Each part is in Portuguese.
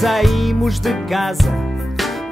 Saímos de casa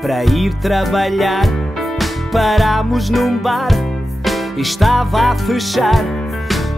para ir trabalhar. Parámos num bar, estava a fechar.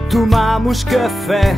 Tomamos café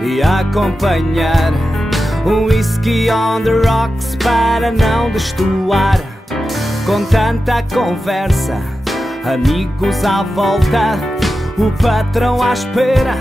e acompanhar um whisky on the rocks para não destoar. Com tanta conversa, amigos à volta, o patrão à espera,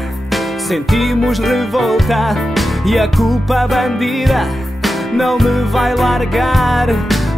sentimos revolta e a culpa bandida não me vai largar.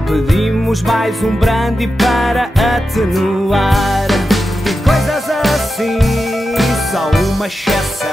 Pedimos mais um brandy para atenuar. E coisas assim, só uma exceção.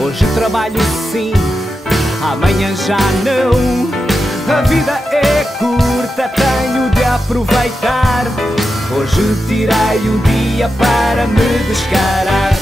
Hoje trabalho sim, amanhã já não. A vida é curta, tenho de aproveitar. Hoje tirei o dia para me descarar.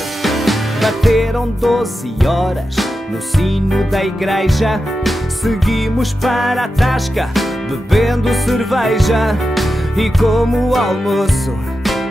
Bateram 12 horas no sino da igreja. Seguimos para a tasca, bebendo cerveja. E como o almoço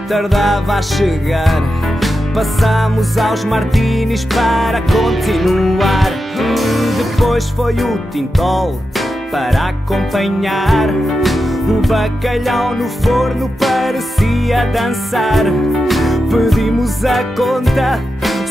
tardava a chegar, passamos aos martinis para continuar. Depois foi o tintol para acompanhar. O bacalhau no forno parecia dançar. Pedimos a conta,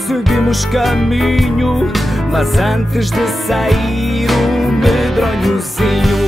seguimos caminho. Mas antes de sair, um medronhozinho.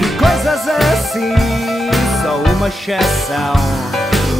E coisas assim, só uma exceção.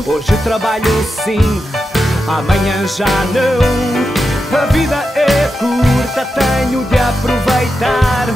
Hoje trabalho sim, amanhã já não. A vida é curta, tenho de aproveitar.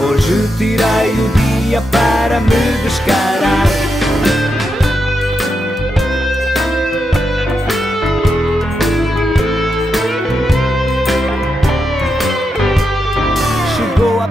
Hoje tirei o dia para me descarar.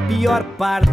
Pior parte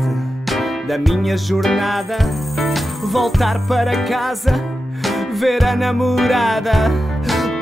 da minha jornada. Voltar para casa, ver a namorada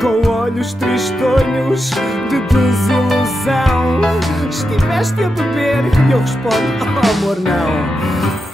com olhos tristonhos de desilusão. Estiveste a beber e eu respondo: oh, amor, não.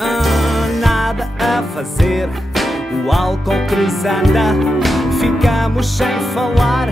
Ah, nada a fazer, o álcool cresanda. Ficamos sem falar,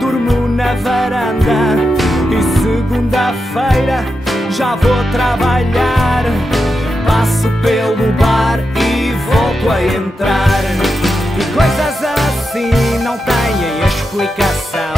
durmo na varanda. E segunda-feira já vou trabalhar. Passo pelo bar e volto a entrar. E coisas assim não têm explicação.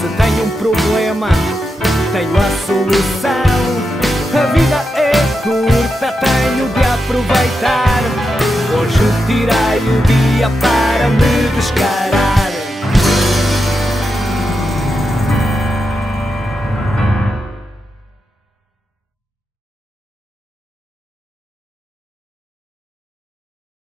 Se tenho um problema, tenho a solução. A vida é curta, tenho de aproveitar. Hoje tirei o dia para me descarar.